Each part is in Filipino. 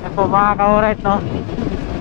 Yan po mga kauret, no?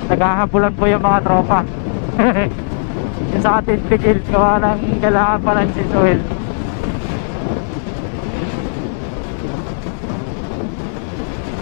Naghahabulan po yung mga tropa. yung sa atin pigil, gawa ng kailangan pa ng oil.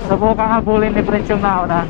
Subukang habulin ni Prince yung nauna.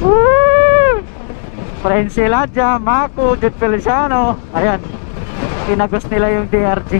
Woo! Prince Elijah, Mako, Jude Feliciano. Ayan. Tinagos nila yung DRG.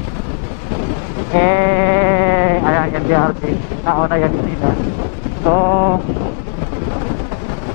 Eh, ayan yung DRG. Nauna yan nila. So,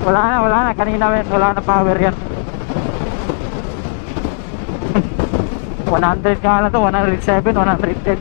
wala na, wala na. Kanina wala na power yan. 100 nga lang to, 107, 110.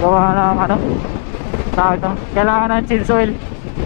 Gawa na ano. Tawag to. Kailangan ng oil.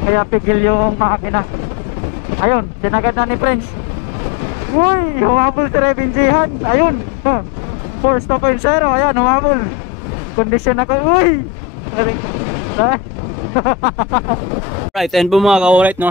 Kaya pigil yung makina. Ayun, tinagad na ni Prince. Uy, humabol terebinjihan. Ayun. 4 Huh. 4.0. Ayan, humabol. Kondisyon ako. Uy! right, and po mga ka-alright, no?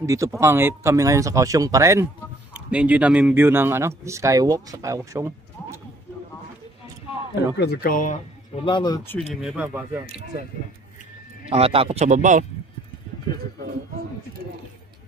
Dito po kami ngayon sa Kaohsiung pa rin. Na-enjoy namin view ng ano, skywalk sa Kaohsiung. Ano? Ang atakot sa baba, oh.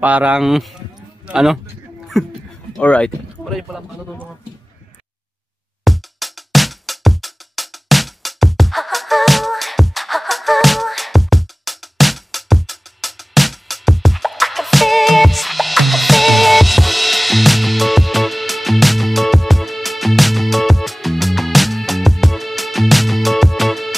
Parang, ano, Alright. Tell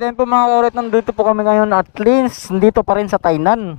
Alright, ayun po mga kauret, nandito po kami ngayon at least dito pa rin sa Tainan.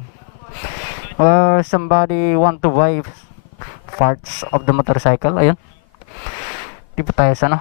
Uh, somebody want to buy parts of the motorcycle, ayun. Di pa tayo sa ano?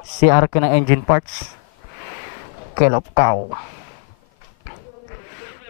CR ka ng engine parts. Kelop cow.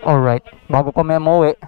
Alright, bago kami umuwi.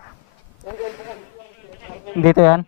Dito yan.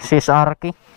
Si SRK.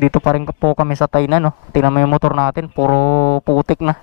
Dito pa rin po kami sa Tainan, no. Tingnan mo yung motor natin, puro putik na.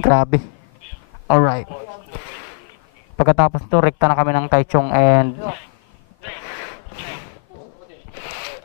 Grabe. Alright. Pagkatapos nito, rekta na kami ng Taichung and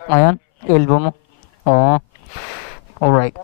Ayan, elbow mo. Oo. Alright.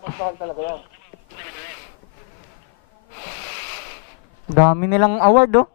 Dami nilang award, oh.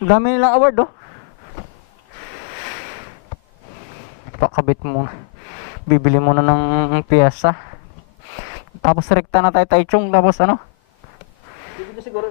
Dami nilang award, oh. Pakabit muna. Bibili muna ng piyesa. Tapos rekta na tayo Taichung. Tapos ano?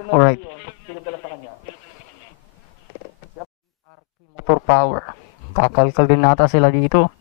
Alright. Motor power. Kakalkal din nata sila dito.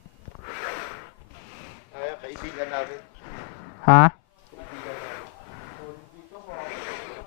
Ha?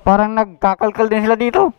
Parang nagkakalkal din sila dito.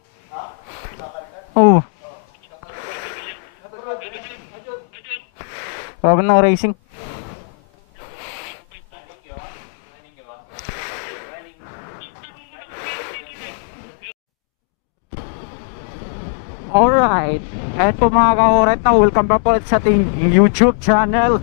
Oo. Huwag ng racing. Alright. At po mga ka-alright na welcome back ulit sa ating YouTube channel.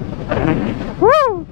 Woo!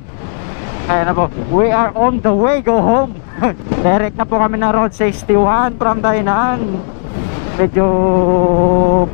Ayan na po. We are on the way. Go home. Direct na po kami ng Road 61 from Dainan. Medyo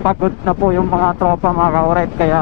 pagod na po yung mga tropa mga ka-alright. Kaya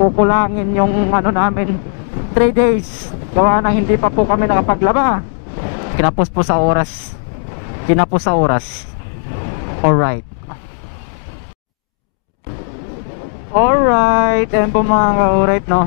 kukulangin yung ano namin 3 days. Gawa na hindi pa po kami nakapaglaba. Kinapos po sa oras. Kinapos sa oras. Alright. Alright. Ayan po mga ka-alright no.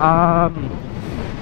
Um,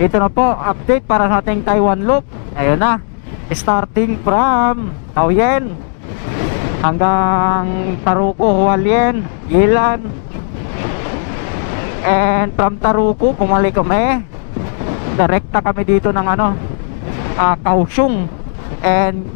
ito na po, update para sa ating Taiwan loop. Ayun na. Starting from Taoyuan hanggang Taruko, Hualien, Yilan. And from Taruko, bumalik kami. Direkta kami dito ng ano, ah, Kaohsiung. And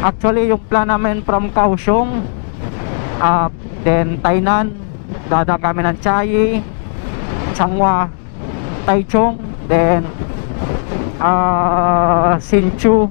actually yung plan namin from Kaohsiung uh, then Tainan, dadaan kami ng Chiayi, Changhua, Taichung, then uh, Hsinchu,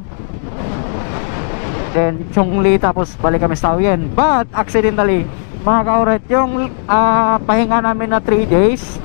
then Chongli, tapos balik kami sa Taoyuan. But accidentally, mga kauret, yung ah, pahinga namin na 3 days,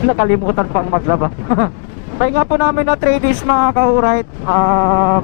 nakalimutan pang maglaba. pahinga po namin na 3 days mga kauret, um,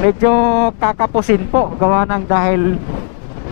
medyo kakapusin po gawa ng dahil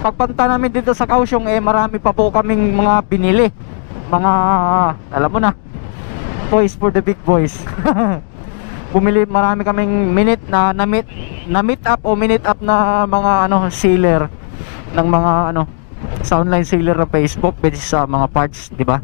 pagpunta namin dito sa Kaohsiung eh marami pa po kaming mga binili. Mga alam mo na toys for the big boys. Bumili marami kaming minute na na meet na meet up o minute up na mga ano sealer ng mga ano sa online sealer ng Facebook pwede sa mga parts di ba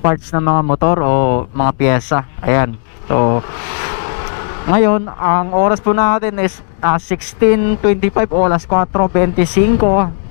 parts ng mga motor o mga piyesa ayan so ngayon, ang oras po natin is ah, 16.25 o alas 4.25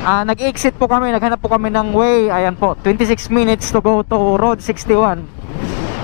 Ah, nag-exit po kami, naghanap po kami ng way. Ayan po, 26 minutes to go to Road 61.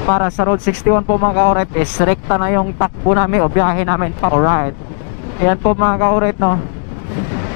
Para sa Road 61 po mga ka-oret is rekta na yung takbo namin o biyahe namin pa alright. Ayan po mga ka-oret no.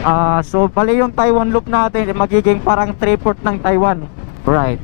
Ah, so bali yung Taiwan loop natin magiging parang 3-port ng Taiwan. Right.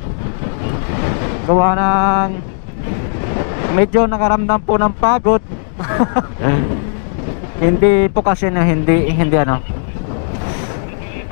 Gawa ng medyo nakaramdam po ng pagod. Hindi po kasi na hindi hindi ano.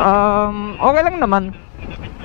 Um, okay lang naman.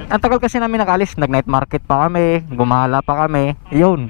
Ang tagal kasi namin nakalis nag night market pa kami gumala pa kami. Yun.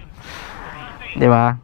Di ba?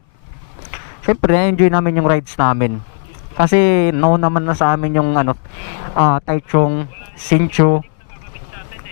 Syempre enjoy namin yung rides namin kasi no naman na sa amin yung ano uh, Taichung Hsinchu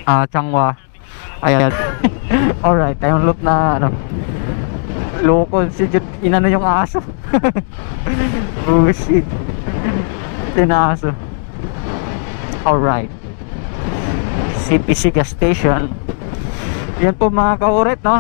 uh, Changhua ayan. Alright tayong loop na ano loko si Jud inano yung aso. Bullshit tinaso. Alright. CPC gas station. Yan po mga kauret no?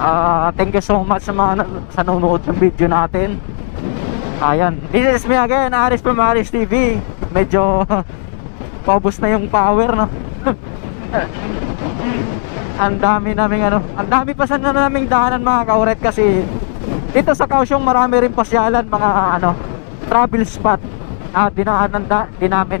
Ah, thank you so much sa mga sa nanonood ng video natin ayan this is me again Aris from Aris TV medyo paubos na yung power no ang dami naming ano, ang dami pa sana naming daanan mga kauret kasi dito sa Kaohsiung marami rin pasyalan mga ano, travel spot. Ah, dinaanan da, din namin.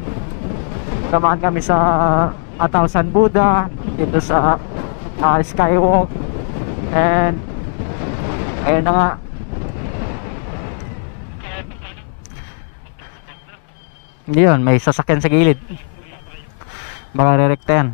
Tamaan kami sa Atausan Buddha, dito sa ah, Skywalk and ayun na nga Hindi yun, may sasakyan sa gilid. Baka re-recta yan.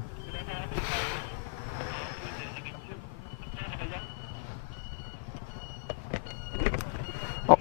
Oh,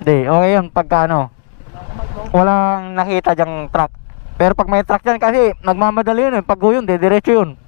Hindi, okay yun pagka ano Walang nakita dyang truck Pero pag may truck dyan kasi Nagmamadali yun eh, pag yun, diretso yun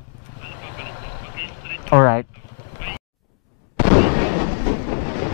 Alright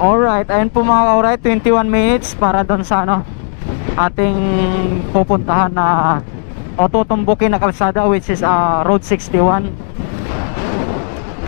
Alright, ayun po mga alright 21 minutes para doon sa ano Ating pupuntahan na O tutumbukin na kalsada which is uh, Road 61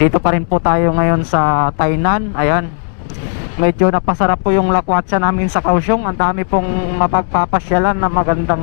Dito pa rin po tayo ngayon sa Tainan. Ayan. Medyo napasarap po yung lakwatsa namin sa Kaohsiung. Ang dami pong mapagpapasyalan na magandang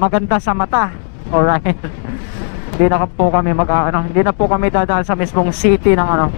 maganda sa mata. Alright. Hindi na po kami mag ah, ano, hindi na po kami dadaan sa mismong city ng ano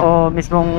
o mismong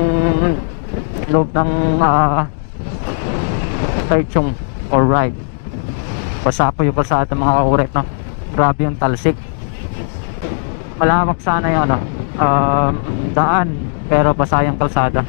loob ng uh, Taichung alright basa po yung kalsada mga kauret no? Grabe yung talsik. Malawak sana yung ano um, daan pero basa yung kalsada.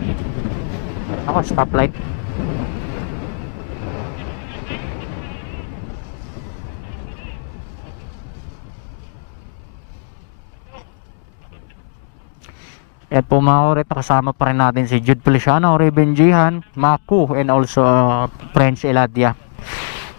Ako stoplight. Yan po mga oret, kasama pa rin natin si Jude Feliciano, Raven Jihan, Maku, and also uh, French Eladia.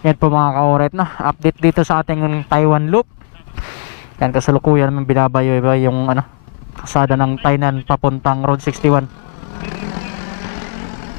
Yan po mga ka-oret na, update dito sa ating Taiwan Loop. Yan kasalukuyan naman binabayo iba yung ano, kasada ng Tainan papuntang Road 61.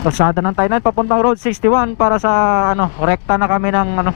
Kasada ng Tainan papuntang Road 61 para sa ano, rekta na kami ng ano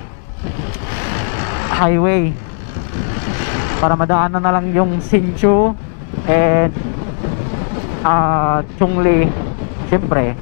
highway. Para madaanan na lang yung Sinchu and ah Chungli siyempre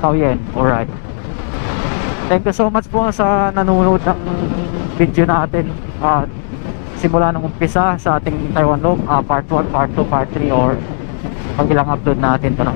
Taoyen alright thank you so much po sa nanonood ng video natin at simula nung umpisa sa ating Taiwan Log ah, part 1, part 2, part 3 or pag ilang upload natin to no?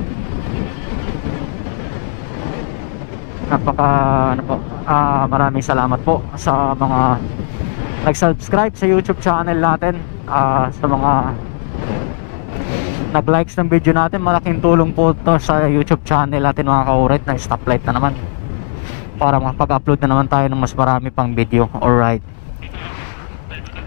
napaka ano po ah, maraming salamat po sa mga nag-subscribe sa YouTube channel natin ah, sa mga nag-likes ng video natin malaking tulong po to sa YouTube channel natin mga kaurit na stoplight na naman para makapag-upload na naman tayo ng mas marami pang video. Alright.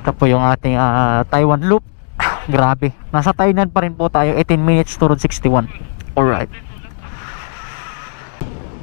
Ito po yung ating ah, Taiwan loop. Grabe. Nasa Tainan pa rin po tayo. 18 minutes to road 61 alright.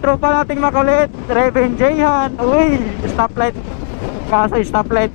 Tropa nating makulit Reven Jayhan uy stoplight. Kaso stoplight.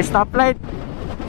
Stoplight.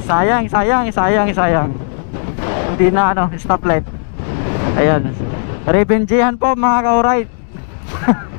Sayang sayang sayang sayang. Hindi na ano stoplight. Ayan. Revengehan po mga ka-alright!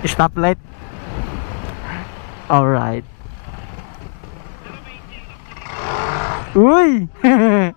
stoplight alright uy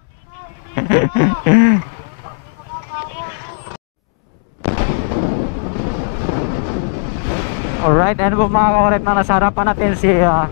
alright ano po mga ka-alright na nasa harapan natin si uh,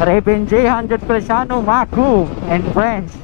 Raven J. 100 Feliciano, Maku, and friends.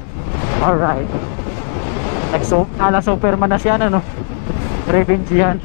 Alright. Like so, ala Superman na siya, ano? Raven J. yan.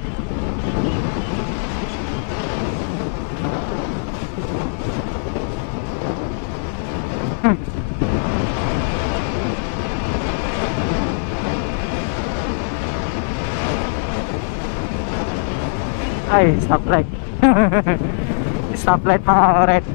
Ay, stoplight. stoplight mga oret.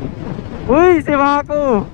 Uy, si Mako.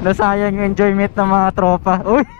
Nasayang yung enjoyment ng mga tropa. Uy.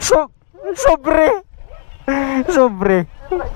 so, sobre. Sobre.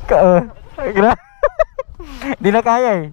Ka uh, Di na kaya eh.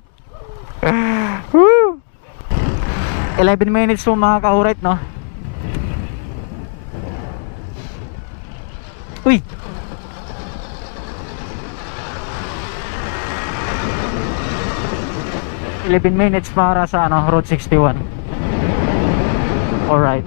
Woo. 11 minutes po mga kaurit, no? Uy, 11 minutes para sa ano, Road 61 Alright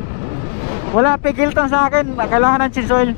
Wala pigil tang sa akin Kailangan ng chin oil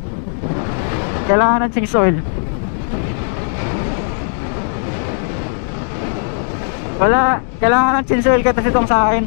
Kailangan ng chin oil Wala Kailangan ng chin oil kasi itong sa akin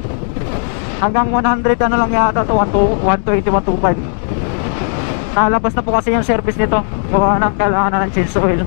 Hanggang 100 ano lang yata to 120, 125 Nalabas na po kasi yung service nito Gawa na kailangan na ng chin oil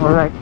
Alright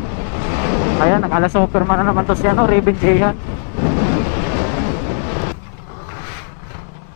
Ayan, nag-ala Superman na naman to si ano, Raven J yan.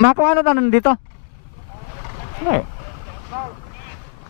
Mako, ano tanan dito? Eh.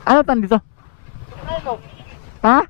Ano tanan dito? Ha?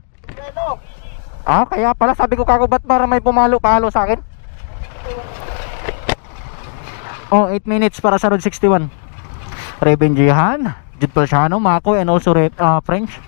Ah, kaya pala sabi ko kako ba't para may pumalo-palo sa akin? Oh, 8 minutes para sa Road 61. Raven Jihan, Jude Pelciano, Mako, and also Re uh, French.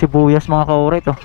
Sibuyas mga kaurit oh.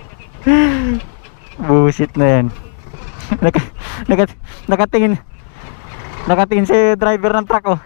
Bullshit na yan. Naka, naka, nakatingin nakatingin si driver ng truck oh.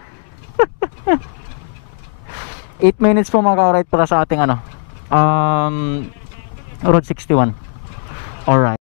8 minutes po mga ka-alright para sa ating ano um, road 61 alright.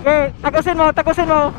Okay tagusin mo tagusin mo.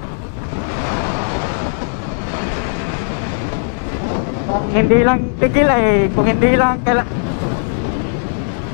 Kung hindi lang tigil eh kung hindi lang kaila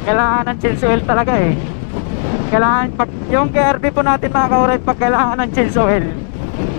kailangan ng change oil talaga eh kailangan pag yung KRB po natin mga kauret pag kailangan ng change oil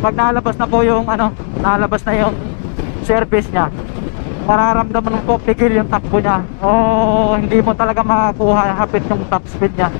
pag nalabas na po yung ano nalabas na yung service niya mararamdaman mo po pigil yung takbo niya. O hindi mo talaga makakuha hapit yung top speed niya.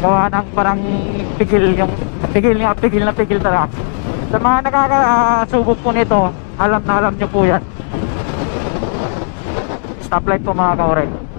Gawa ng parang pigil yung pigil nga pigil na pigil talaga. Sa mga nakakasubok po nito alam na alam nyo po yan. Stoplight po mga kaore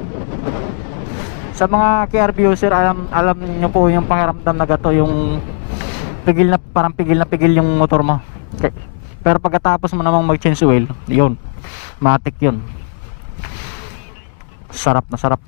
sa mga KRB user alam alam nyo po yung pakiramdam na gato yung pigil na parang pigil na pigil yung motor mo. Okay. pero pagkatapos mo namang mag change oil yun matik yun. Sarap na sarap.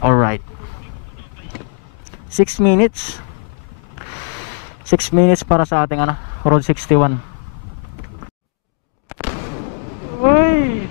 Alright. 6 minutes. 6 minutes para sa ating ano road 61 Uy!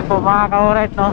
Yan po mga kauret no?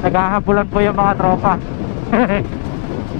Naghahabulan po yung mga tropa.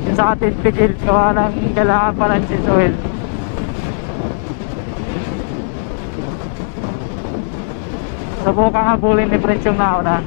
Yung sa atin pigil Gawa ng kailangan pa ng sisuil Subukang habulin ni Prince yung nauna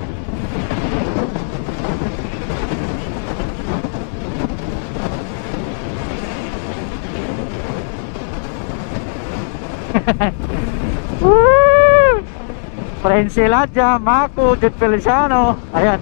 Prensi Ladja, Mako, Jude Feliciano. Ayan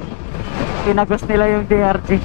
Pinagos nila yung DRG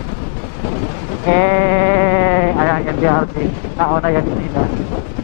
Eh Ayan yung DRG Nauna yan nila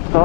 So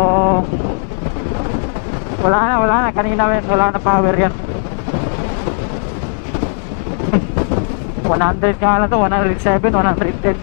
Wala na, wala na. Kanina wala na power yan. 100 nga lang to 107, 110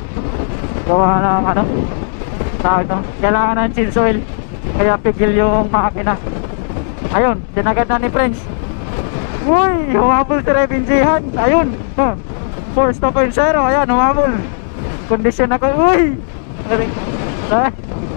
Gawa ng ano Tawag to. Kailangan ng chin oil Kaya pigil yung makina. Ayun, tinagad na ni Prince Uy, humabol si Revin Jihan. Ayun, huh. Force 2.0 Ayan, humabol. Kondisyon ako, uy! Galing. Ah.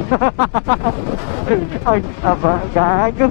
Ay, aba, gago.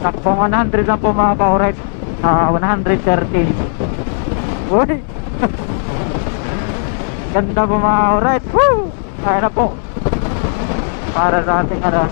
Takpong 100 lang po mga ka-alright. Ah, 130 Uy! Ganda po mga alright Woo! Kaya na po Para sa ating ano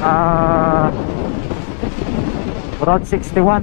ah Road 61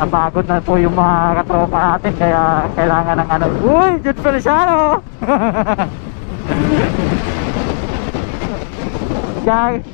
Napagod na po yung mga katropa natin Kaya kailangan ng ano Uy! Jude Feliciano! Gag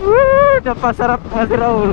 Woo! Napasarap nga si Raul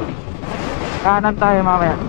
Kanan tayo mamaya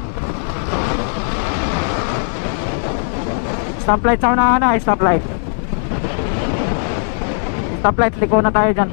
Stoplight sa unahan na, stoplight. Stoplight, liko na tayo dyan.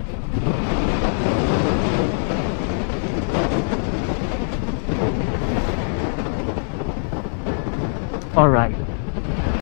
Alright.